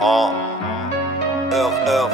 Ah, RR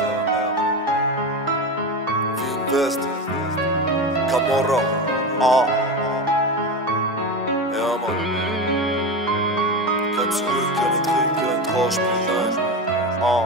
Wien West Camorra Ah Ja Mann Kein Zurück, keine Tränen, kein Trauerspiel, nein Ah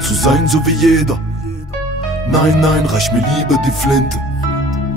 Zu sein so wie jeder. Nein, nein, reich mir lieber die Flinte.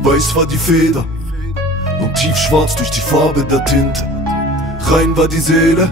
Weiß war die Feder. Und tiefschwarz durch die Farbe der Tinte. Rein war die Seele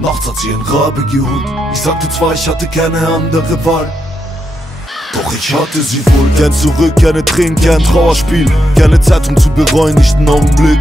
Nachts hat sie ein Rabe geholt. Ich sagte zwar, ich hatte keine andere Wahl. Doch ich hatte sie wohl. Gern zurück, keine Tränen, kein Trauerspiel. Keine Zeit um zu bereuen, nicht einen Augenblick.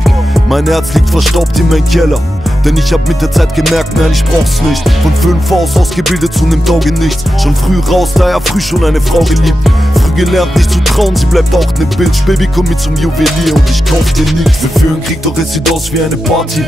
Mein Herz liegt verstaubt in meinem Keller. Denn ich hab mit der Zeit gemerkt, nein, ich brauch's nicht. Von fünf aus ausgebildet zu nem Auge nichts. Schon früh raus, daher früh schon eine Frau geliebt. Früh gelernt, nicht zu trauen, sie bleibt auch ne Bild Baby, komm mit zum Juwelier und ich kauf dir nichts. Wir führen Krieg, doch es sieht aus wie eine Party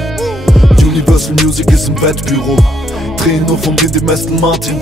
Universal Music ist im Bettbüro Drehen nur vom Kind im Aston Martin.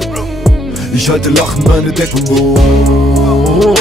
Ich halte lachend meine Deckung. Oh,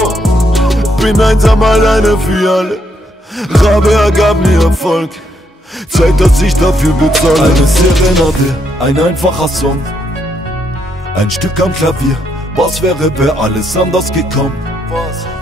Bin einsam alleine für alle. Rabe ergab mir Erfolg. Zeit, dass ich dafür bezahle. Eine Serenade, ein einfacher Song. Ein Stück am Klavier. Was wäre, wär alles anders gekommen?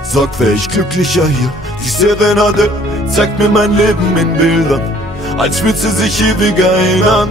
Sag, wär ich glücklicher hier? Die Serenade zeigt mir mein Leben in Bildern Als würde sie sich ewig erinnern.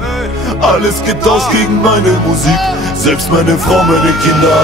Alles getauscht gegen meine Musik. Selbst meine Frau, meine Kinder.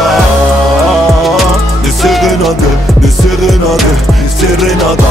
Ne Serenade, ne Serenade, ne Serenade.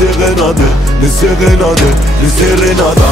Serenade, ne Serenade, ne Serenade.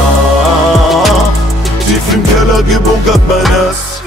Tief im Keller gebunkert mein Herz.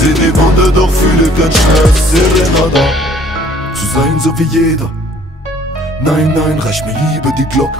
Seh die Wunde, doch fühle kein Schmerz Serenade. Zu sein so wie jeder Nein, nein, reich mir lieber die Glock.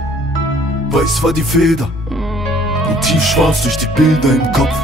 Weiß war die Feder. Und tiefschwarz durch die Bilder im Kopf.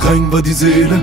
Rein war die Seele.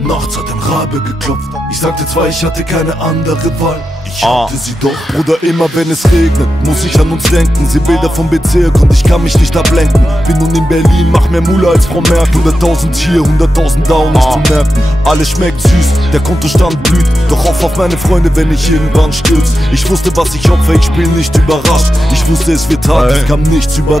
Nachts hat ein Rabe geklopft. Ich sagte zwar, ich hatte keine andere Wahl Ich ah. hatte sie doch Bruder, immer wenn es regnet. Muss ich an uns denken. Sie Bilder vom Bezirk und ich kann mich nicht ablenken. Bin nun in Berlin, mach mehr Mule als Frau Merkel. 100.000 hier, 100.000 da, um nicht zu merken. Alles schmeckt süß, der Kontostand blüht. Doch auf auf meine Freunde, wenn ich irgendwann stürz. Ich wusste, was ich opfer, ich bin nicht überrascht. Ich wusste, es wird hart, es kam nichts über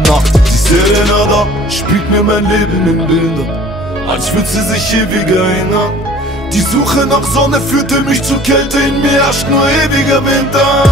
Nacht. Die Serenada spielt mir mein Leben in Bildern als würde sie sich ewig erinnern. Die Suche nach Sonne führte mich zur Kälte, in mir herrscht nur ewiger Winter.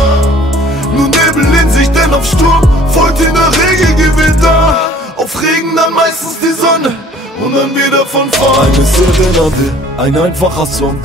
Nur Nebel in sich, denn auf Sturm folgt in der Regel Gewitter. Auf Regen dann meistens die Sonne und dann wieder von vorn. Eine Serenade, ein einfacher Song.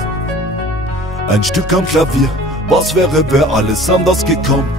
Ein Stück am Klavier, was wäre, wär alles anders gekommen.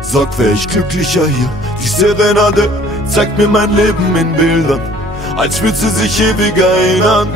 Sag, wär ich glücklicher hier. Die Serenade zeigt mir mein Leben in Bildern als würde sie sich ewig erinnern.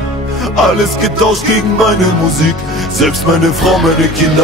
Alles getauscht gegen meine Musik, selbst meine Frau, meine Kinder.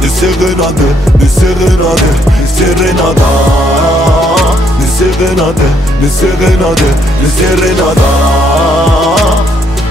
Ne Serenade, ne Serenade, ne Serenade. Ne Serenade, ne Serenade, ne Serenade.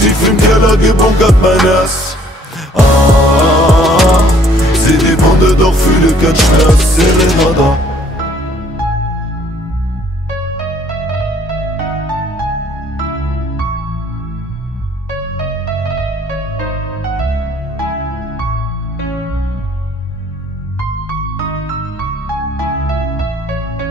Tief im Keller gebunkert mein Herz. Ah, seh die Wunde, doch fühle kein Schmerz. Serenade.